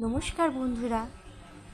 নমস্কার বন্ধুরা।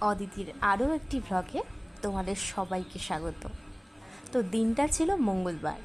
অদিতির আরও একটি ভ্লগে তোমাদের সবাইকে স্বাগত। তো দিনটা ছিল মঙ্গলবার।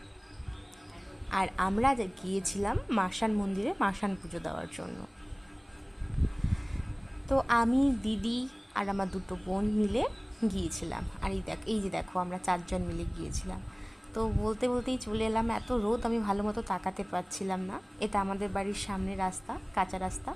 আর আমরা গিয়েছিলাম মাসান মন্দিরে মাসান পুজো দেওয়ার জন্য। তো আমি, দিদি আর আমার দুটো বোন মিলে গিয়েছিলাম। আর এই দেখ এই যে দেখো, আমরা চারজন মিলে গিয়েছিলাম। তো বলতে বলতেই চলে এলাম, এত রোদ আমি ভালো মতো তাকাতে পারছিলাম না। এটা আমাদের বাড়ির সামনে রাস্তা, কাঁচা রাস্তা।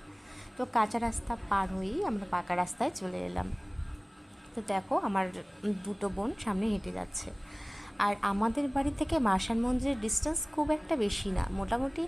তো কাঁচা রাস্তা পার হয়েই আমরা পাকা রাস্তায় চলে এলাম। তো দেখো, আমার দুটো বোন সামনে হেঁটে যাচ্ছে। আর আমাদের বাড়ি থেকে মাসান মন্দিরের ডিস্টেন্স খুব একটা বেশি না, মোটামুটি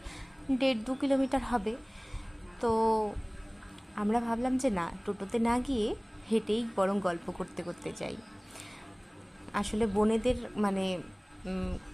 দেড় দু কিলোমিটার হবে। তো আমরা ভাবলাম যে না, টোটোতে না গিয়ে হেঁটেই বরং গল্প করতে করতে যাই। আসলে বোনেদের মানে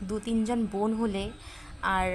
দু তিনজন বোন হলে আর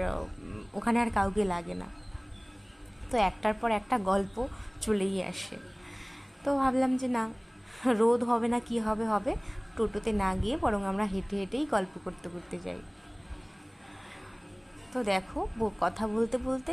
ওখানে আর কাউকে লাগে না। তো একটার পর একটা গল্প চলেই আসে। তো ভাবলাম যে না, রোদ হবে না, কি হবে? হবে। টোটোতে না গিয়ে বরং আমরা হেঁটে হেঁটেই গল্প করতে করতে যাই। তো দেখো কথা বলতে বলতে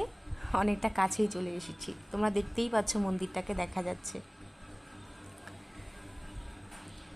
অনেকটা কাছেই চলে এসেছি। তোমরা দেখতেই পাচ্ছ মন্দিরটাকে দেখা যাচ্ছে।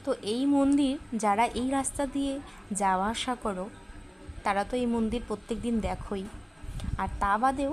তো এই মন্দির, যারা এই রাস্তা দিয়ে যাওয়া আসা করো, তারা তো এই মন্দির প্রত্যেক দিন দেখোই। আর তা বাদেও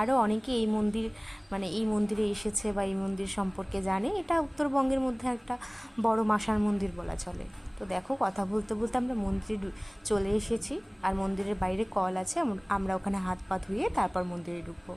আরও অনেকে এই মন্দির মানে এই মন্দিরে এসেছে বা এই মন্দির সম্পর্কে জানে। এটা উত্তরবঙ্গের মধ্যে একটা বড় মাসার মন্দির বলা চলে। তো দেখো, কথা বলতে বলতে আমরা মন্দিরে চলে এসেছি আর মন্দিরের বাইরে কল আছে আমরা ওখানে হাত পা ধুয়ে তারপর মন্দিরে ঢুকবো।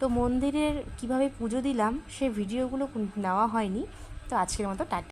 তো মন্দিরের কীভাবে পুজো দিলাম সে ভিডিওগুলো নেওয়া হয়নি। তো আজকের মতো টাটা।